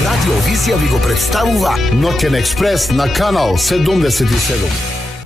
Радио Визија ви го представува Ноќен експрес на канал 77.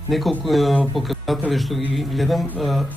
неколку е, показатели што ги гледам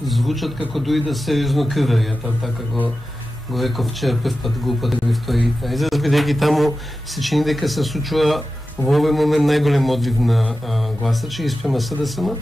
звучат како дуи да сериозно крве, ја така го го реков вчера прв пат го употребив да тој израз, бидејќи таму се чини дека се случува во овој момент најголем одлив на а, гласачи испрема СДСМ,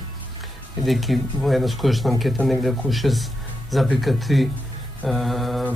бидејќи во една скорошна анкета негде околу 6,3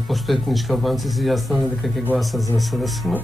постоетнички албанци се јаснали дека ќе гласа за СДСМ.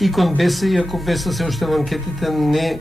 И кон БЕСА, иако БЕСА се уште во анкетите не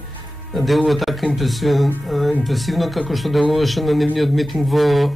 делува така импресивно, импресивно како што делуваше на нивниот митинг во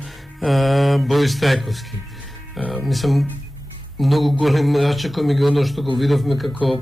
Борис Трајковски. Мислам, многу голем рачекот ми ги оно што го видовме како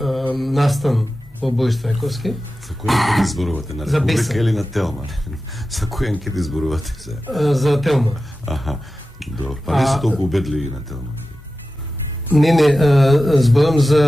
а, настан во Борис Трајковски. За кој анкет изборувате? На За Република или на Телма? За кој анкет изборувате се? а, за Телма. Аха. Добро. Па не се толку убедливи на Телма. Не, не, а, зборам за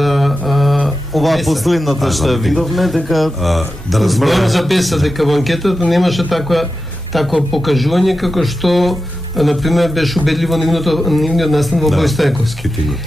а, Оваа последната што видовме дека А, да Зборам разберам за Беса дека во анкетата немаше таква такво покажување како што на пример беше убедливо нивното нивниот настан во Да. Борис Трајковски. Китингот.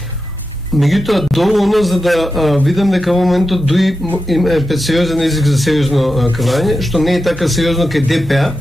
Меѓутоа доволно за да а, видам дека во моментот дуи им е сериозен език за сериозно кавање, што не е така сериозно кај ДПА,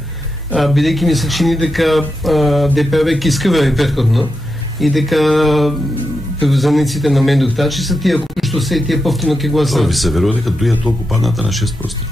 бидејќи ми се чини дека а, ДПА веќе искривари предходно и дека превозаниците на мендухтачи се тие кои што се и тие повтино ќе Тоа ви се верува дека дуја толку падната на 6%.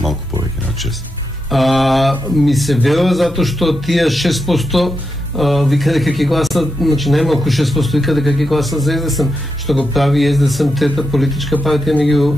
Малку повеќе на 6. А, ми се верува затоа што тие 6% а, вика дека ќе гласат, значи најмалку 6% вика дека ќе гласат за СДСМ, што го прави СДСМ трета политичка партија меѓу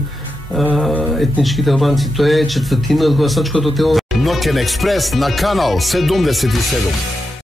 етничките албанци. Тоа е четвртина од гласачкото тело Ноќен експрес на канал 77.